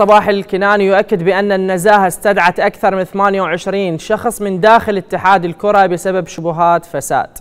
صباح الكناني يؤكد بأن النزاهة استدعت أكثر من 28 شخص من داخل اتحاد الكرة بسبب شبهات فساد.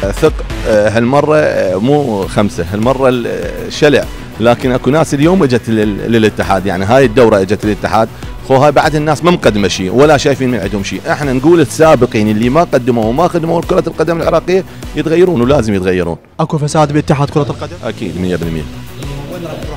ثق هالمرة مو خمسة هالمرة الشلع لكن أكو ناس اليوم إجت للاتحاد. يعني هاي الدورة إجت للاتحاد. خو هاي بعد الناس ما مقدمة شيء ولا شايفين من عندهم شيء. إحنا نقول السابقين اللي ما قدموا وما خدموا كرة القدم العراقية يتغيرون ولازم يتغيرون. أكو فساد باتحاد كرة القدم؟ أكيد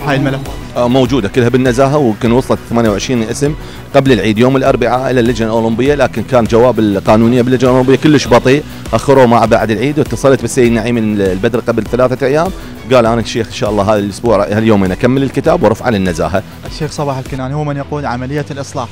100% هاي الملف. موجودة. كلها بالنزاهة وكان وصلت 28 اسم قبل العيد يوم الأربعاء إلى اللجنة الأولمبية. لكن كان جواب القانونية باللجنة الأولمبية كلش بطيء. اخروه مع بعد العيد واتصلت بالسيد نعيم البدر قبل ثلاثة أيام. قال أنا الشيخ إن شاء الله هذا الأسبوع هاليومين أكمل الكتاب وأرفع للنزاهه. الشيخ صباح الكناني هو من يقول عملية الإصلاح.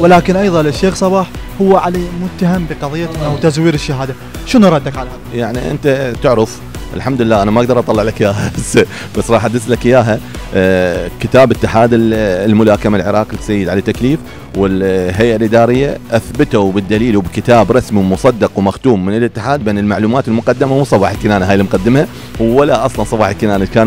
ولكن أيضا الشيخ صباح هو علي متهم بقضية انه تزوير الشهادة، شنو ردك على هذا؟ يعني أنت تعرف الحمد لله أنا ما أقدر اطلع لك اياها بس بس راح ادز لك اياها. آه، كتاب اتحاد الملاكمة العراقي السيد علي تكليف والهيئة الإدارية أثبتوا بالدليل وبكتاب رسمي ومصدق ومختوم من الاتحاد بأن المعلومات المقدمة مو صباح الكنانة هاي اللي مقدمها ولا أصلا صباح الكنانة كان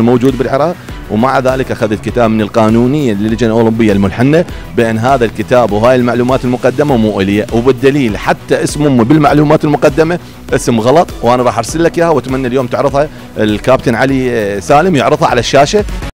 موجود بالعراق. ومع ذلك أخذت كتاب من القانونية للجنة الأولمبية المنحنه بأن هذا الكتاب وهاي المعلومات المقدمة مو اليه وبالدليل حتى اسم امه بالمعلومات المقدمة اسم غلط وأنا راح أرسل لك إياها وأتمنى اليوم تعرضها الكابتن علي سالم يعرضها على الشاشة.